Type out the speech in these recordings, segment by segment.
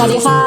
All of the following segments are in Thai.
สวัสดีค่ะ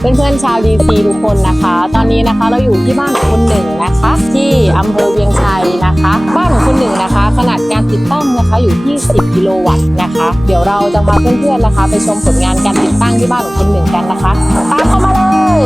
เพื่อนๆชาวดีซีทุกคนนะคะ ตอนนี้นะคะเราอยู่ที่บ้านของคุณหนึ่งนะคะ ที่อำเภอเวียงชัยนะคะ บ้านของคุณหนึ่งนะคะ ขนาดการติดตั้งนะคะอยู่ที่ 10 กิโลวัตต์นะคะ เดี๋ยวเราจะพาเพื่อนๆนะคะ ไปชมผลงานการติดตั้งที่บ้านของคุณหนึ่งกันนะคะตามเข้ามาเลย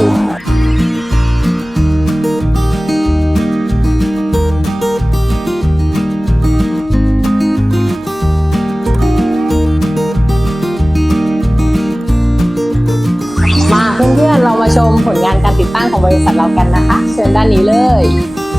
พื่อนๆ เรามาชมผลงานการติดตั้งของบริษัทเรากันนะคะ เชิญด้านนี้เลย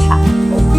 ค่ะ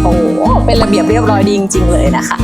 โอ้โหเป็นระเบียบเรียบร้อยดีจริงๆเลยนะคะ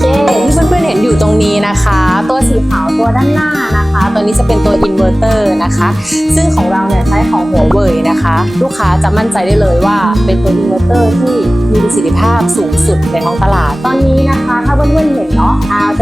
โอเคที่เพื่อนๆเห็นอยู่ตรงนี้นะคะ ตัวสีขาวตัวด้านหน้านะคะ ตัวนี้จะเป็นตัวอินเวอร์เตอร์นะคะ ซึ่งของเราเนี่ยใช้ของหัวเว่ยนะคะ ลูกค้าจะมั่นใจได้เลยว่าเป็นตัวอินเวอร์เตอร์ที่มีประสิทธิภาพสูงสุดในท้องตลาด ตอนนี้นะคะ ถ้าเพื่อนๆเห็นเนาะ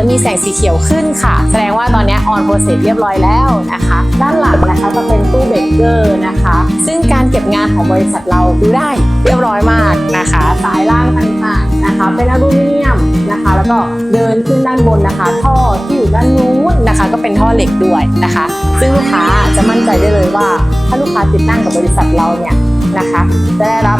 จะมีแสงสีเขียวขึ้นค่ะ แสดงว่าตอนนี้ออนโปรเซสเรียบร้อยแล้วนะคะ ด้านหลังนะคะจะเป็นตู้เบรกเกอร์นะคะ ซึ่งการเก็บงานของบริษัทเราดูได้เรียบร้อยมากนะคะ สายล่างต่างๆนะคะ เป็นอลูมิเนียมนะคะ แล้วก็เดินขึ้นด้านบนนะคะ ท่อที่อยู่ด้านนู้นนะคะ ก็เป็นท่อเหล็กด้วยนะคะ ซึ่งลูกค้าจะมั่นใจได้เลยว่า ถ้าลูกค้าติดตั้งกับบริษัทเราเนี่ย นะคะจะได้รับ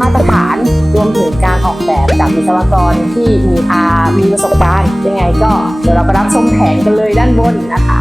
มาตรฐานรวมถึงการออกแบบจากวิศวกรที่มีอามีประสบการณ์ยังไงก็เดี๋ยวเราไปรับชมแผนกันเลยด้านบนนะคะ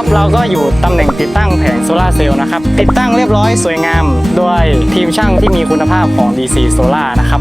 นะครับ เราก็อยู่ตำแหน่งติดตั้งแผงโซลาร์เซลล์นะครับ ติดตั้งเรียบร้อยสวยงามโดยทีมช่างที่มีคุณภาพของ DC Solar นะครับ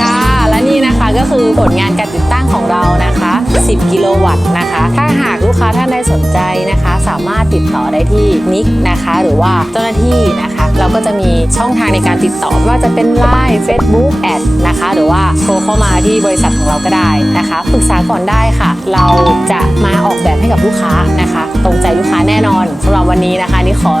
ค่ะและนี่นะคะก็คือผลงานการติดตั้งของเรานะคะ 10 กิโลวัตต์นะคะ ถ้าหากลูกค้าท่านใดสนใจนะคะ สามารถติดต่อได้ที่นิกนะคะ หรือว่าเจ้าหน้าที่นะคะ เราก็จะมีช่องทางในการติดต่อว่าจะเป็น Line Facebook แอด นะคะ หรือว่าโทรเข้ามาที่บริษัทของเราก็ได้นะคะปรึกษาก่อนได้ค่ะ เราจะมาออกแบบให้กับลูกค้านะคะ ตรงใจลูกค้าแน่นอนสำหรับวันนี้นะคะ นี่ขอ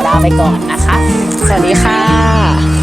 ลาไปก่อนนะคะ สวัสดีค่ะ